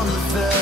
from the very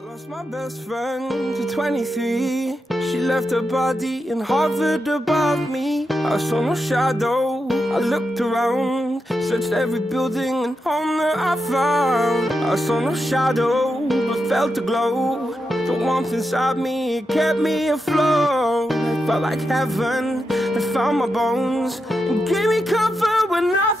my best friend to 23. She left her body and hovered above me. I saw no shadow. I looked around, searched every building and home that I found. I saw no shadow, but felt a glow. The warmth inside me kept me afloat. It felt like heaven had found my bones and gave me comfort when I.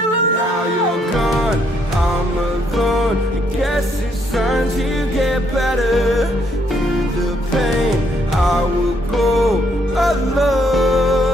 Now you're gone, I'm alone. I guess it's time to get better. Through the pain, I will go alone.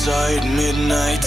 Inside midnight.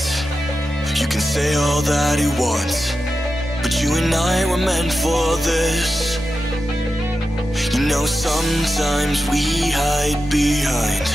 You can say all that you want, but you and I were meant for this. You know, sometimes we hide behind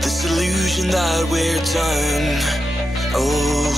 this illusion that we're done. Oh,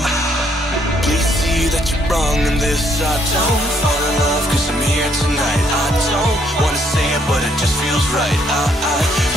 please see that you're wrong in this. I don't fall in love cause I'm here tonight. I don't wanna say it, but it just feels right. I